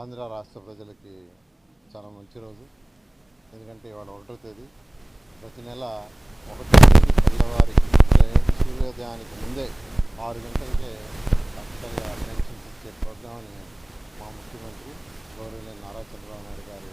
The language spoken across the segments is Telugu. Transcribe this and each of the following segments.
ఆంధ్ర రాష్ట్ర ప్రజలకి చాలా మంచి రోజు. ఎందుకంటే ఇవాళ ఒకటో తేదీ. ప్రతి నెల ఒకటో తేదీ తెల్లవారికి అంటే సూర్యోదయానికి ముందే ఆరు గంటలకే ఖచ్చితంగా పెన్షన్స్ ఇచ్చే ప్రోగ్రామ్ని మా ముఖ్యమంత్రి గౌరవనీయ నారా చంద్రబాబు నాయుడు గారు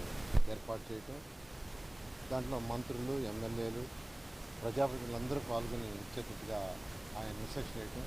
ఏర్పాటు చేయటం. దాంట్లో మంత్రులు ఎమ్మెల్యేలు ప్రజాప్రతినిధులందరూ పాల్గొని ఇచ్చేటట్టుగా ఆయన ఇన్స్ట్రక్షన్ చేయటం.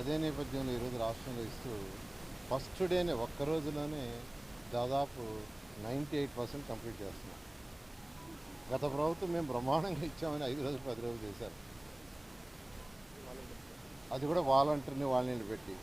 అదే నేపథ్యంలో ఈరోజు రాష్ట్రంలో ఇస్తూ ఫస్ట్ డేనే ఒక్క రోజులోనే దాదాపు నైంటీ ఎయిట్ పర్సెంట్ కంప్లీట్ చేస్తున్నాం. గత ప్రభుత్వం మేము బ్రహ్మాండంగా ఇచ్చామని ఐదు రోజులు పది రోజులు చేశారు. అది కూడా వాలంటీర్ని వాళ్ళని పెట్టి.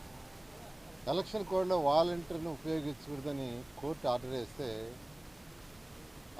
ఎలక్షన్ కోడ్లో వాలంటీర్ని ఉపయోగించకూడదని కోర్టు ఆర్డర్ వేస్తే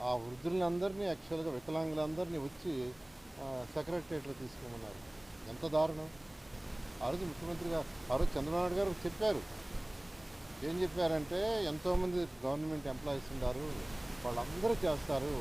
ఆ వృద్ధులందరినీ యాక్చువల్గా వికలాంగులందరినీ వచ్చి సెక్రటరియట్లో తీసుకోమన్నారు. ఎంత దారుణం. ఆ రోజు ముఖ్యమంత్రిగా ఆ రోజు చంద్రబాబు నాయుడు గారు చెప్పారు. ఏం చెప్పారంటే ఎంతోమంది గవర్నమెంట్ ఎంప్లాయీస్ ఉన్నారు వాళ్ళందరూ చేస్తారు.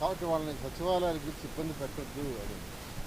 కాబట్టి వాళ్ళని సచివాలయాలకు ఇబ్బంది పెట్టద్దు అని.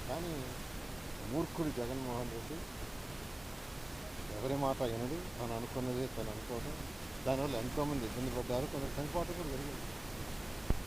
కానీ మూర్ఖుడు జగన్మోహన్ రెడ్డి ఎవరి మాట వినడు. తను అనుకున్నదే తను అనుకోవడం. దానివల్ల ఎంతోమంది ఇబ్బంది పడ్డారు. కొందరు చనిపోవటం కూడా జరిగింది.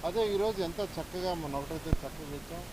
అదే ఈరోజు ఎంత చక్కగా మన ఒకటో తేదీ చక్కగా తెచ్చాం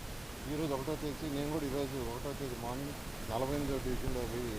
ఈరోజు ఒకటో తేదీ నేను కూడా ఈరోజు ఒకటో తేదీ మార్నింగ్ నలభై ఎనిమిదో డివిజన్లో పోయి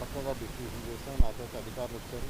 చక్కగా డిస్ట్రిబ్యూషన్ చేశాం నాతో అధికారులు వచ్చారు.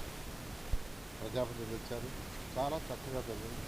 ప్రజాప్రతినిధులు వచ్చారు. చాలా చక్కగా జరిగింది.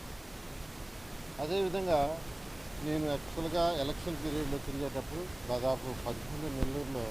అదేవిధంగా నేను యాక్చువల్గా ఎలక్షన్ పీరియడ్లో తిరిగేటప్పుడు దాదాపు పదకొండు నెల్లూరులో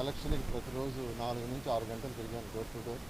ఎలక్షన్కి ప్రతిరోజు నాలుగు నుంచి ఆరు గంటలు తిరిగాను డోర్ టు డోర్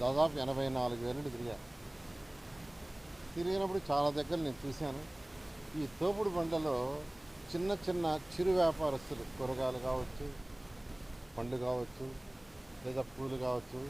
దాదాపు ఎనభై నాలుగు వేలు తిరిగాను తిరిగినప్పుడు చాలా దగ్గర నేను చూశాను. ఈ తోపుడు బండలో చిన్న చిన్న చిరు వ్యాపారస్తులు కూరగాయలు కావచ్చు పండు కావచ్చు లేదా పూలు కావచ్చు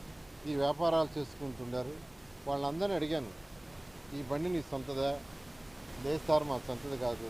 ఈ వ్యాపారాలు చేసుకుంటుండారు. వాళ్ళందరినీ అడిగాను ఈ బండి నీ సొంతదా? లేదు సార్ మా సొంతది కాదు.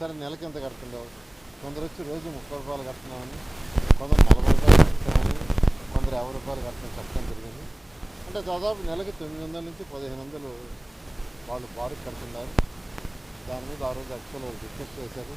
సరే నెలకి ఎంత కడుతుండవు కొందరు వచ్చి రోజు ముప్పై రూపాయలు కడుతున్నామని కొందరు నలభై రూపాయలు కడుతున్నామని కొందరు యాభై రూపాయలు కట్టడం చెప్పడం జరిగింది. అంటే దాదాపు నెలకి తొమ్మిది వందల నుంచి పదిహేను వందలు వాళ్ళు బారు కడుతున్నారు. దాని మీద ఆ రోజు యాక్చువల్ రిక్వెస్ట్ చేశారు.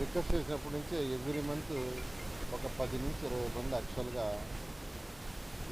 రిక్వెస్ట్ చేసినప్పటి నుంచి ఎవ్రీ మంత్ ఒక పది నుంచి ఇరవై మంది యాక్చువల్గా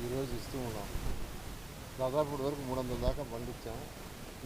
ఈరోజు ఇస్తూ ఉన్నాం. దాదాపు ఇప్పటి వరకు మూడు వందల దాకా బండి ఇచ్చాము.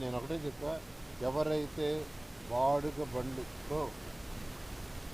నేను ఒకటే చెప్పా ఎవరైతే వాడుక బండితో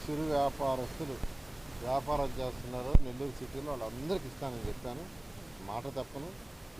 చిరు వ్యాపారస్తులు వ్యాపారం చేస్తున్నారో నెల్లూరు సిటీలో వాళ్ళందరికీ ఇస్తానని చెప్పాను. మాట తప్పను.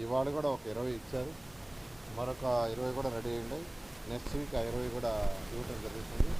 ఇవాళ కూడా ఒక ఇరవై ఇచ్చారు. మరొక ఇరవై కూడా రెడీ అయ్యింది. నెక్స్ట్ వీక్ ఆ ఇరవై కూడా ఇవ్వటం జరుగుతుంది.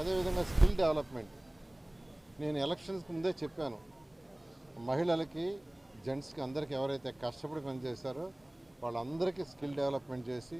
అదేవిధంగా స్కిల్ డెవలప్మెంట్. నేను ఎలక్షన్స్కి ముందే చెప్పాను. మహిళలకి జెంట్స్కి అందరికీ ఎవరైతే కష్టపడి పనిచేశారో వాళ్ళందరికీ స్కిల్ డెవలప్మెంట్ చేసి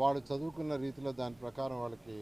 వాళ్ళు చదువుకున్న రీతిలో దాని ప్రకారం వాళ్ళకి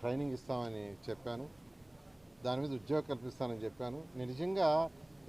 ట్రైనింగ్ ఇస్తామని చెప్పాను. దాని మీద ఉద్యోగం కల్పిస్తానని చెప్పాను. నేను నిజంగా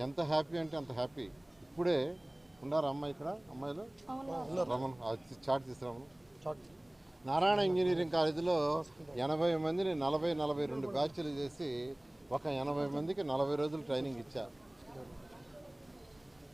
ఎంత హ్యాపీ అంటే అంత హ్యాపీ ఇప్పుడే ఉన్నారు అమ్మాయి ఇక్కడ? అమ్మాయిలు? రమణ చాట్ తీసుకురామను నారాయణ ఇంజనీరింగ్ కాలేజీలో ఎనభై మందిని నలభై నలభై రెండు బ్యాచ్లు చేసి ఒక ఎనభై మందికి నలభై రోజులు ట్రైనింగ్ ఇచ్చారు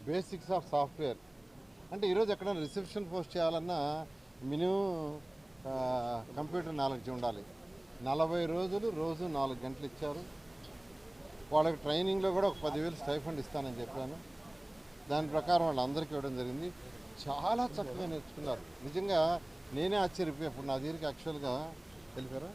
బేసిక్స్ ఆఫ్ సాఫ్ట్వేర్. అంటే ఈరోజు ఎక్కడైనా రిసెప్షన్ పోస్ట్ చేయాలన్నా మినిమం కంప్యూటర్ నాలెడ్జ్ ఉండాలి. నలభై రోజులు రోజు నాలుగు గంటలు ఇచ్చారు. వాళ్ళకి ట్రైనింగ్లో కూడా ఒక పదివేలు స్టైఫండ్ ఇస్తానని చెప్పాను. దాని ప్రకారం వాళ్ళందరికీ ఇవ్వడం జరిగింది. చాలా చక్కగా నేర్చుకున్నారు. నిజంగా నేనే ఆశ్చర్యపోయా ఇప్పుడు నా దగ్గరికి యాక్చువల్గా వెళ్ళిపోయారా?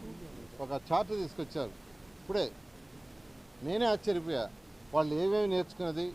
ఒక చార్ట్ తీసుకొచ్చారు. ఇప్పుడే నేనే ఆశ్చర్యపోయా. వాళ్ళు ఏమేమి నేర్చుకున్నది?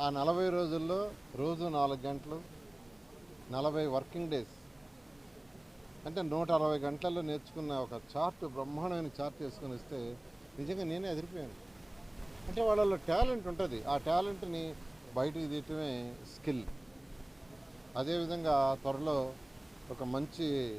ఆ నలభై రోజుల్లో రోజు నాలుగు గంటలు నలభై వర్కింగ్ డేస్. అంటే నూట అరవై గంటల్లో నేర్చుకున్న ఒక చార్ట్ బ్రహ్మాండమైన చార్ట్ వేసుకొని వస్తే నిజంగా నేనే ఎదిరిపోయాను. అంటే వాళ్ళలో టాలెంట్ ఉంటుంది. ఆ టాలెంట్ని బయటికి తీయటమే స్కిల్. అదేవిధంగా త్వరలో ఒక మంచి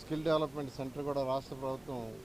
స్కిల్ డెవలప్మెంట్ సెంటర్ కూడా రాష్ట్ర ప్రభుత్వం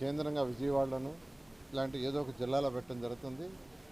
కేంద్రంగా విజయవాడలోను ఇలాంటి ఏదో ఒక జిల్లాలో పెట్టడం జరుగుతుంది.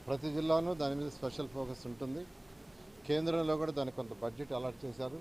ప్రతి జిల్లాను దాని మీద స్పెషల్ ఫోకస్ ఉంటుంది. కేంద్రంలో కూడా దానికి కొంత బడ్జెట్ అలాట్ చేశారు.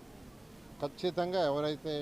ఖచ్చితంగా ఎవరైతే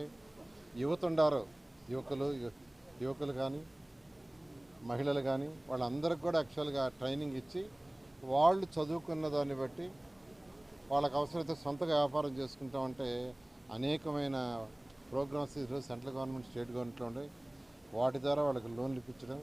యువత ఉండారో యువకులు యువకులు కానీ మహిళలు కానీ వాళ్ళందరికీ కూడా యాక్చువల్గా ట్రైనింగ్ ఇచ్చి వాళ్ళు చదువుకున్న దాన్ని బట్టి వాళ్ళకి అవసరమైతే సొంతగా వ్యాపారం చేసుకుంటామంటే అనేకమైన ప్రోగ్రామ్స్ ఈరోజు సెంట్రల్ గవర్నమెంట్ స్టేట్ గవర్నమెంట్లో ఉన్నాయి. వాటి ద్వారా వాళ్ళకి లోన్లు ఇప్పించడం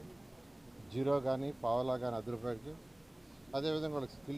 జీరో కానీ పావలా కానీ అర్ధ అదేవిధంగా వాళ్ళకి స్కిల్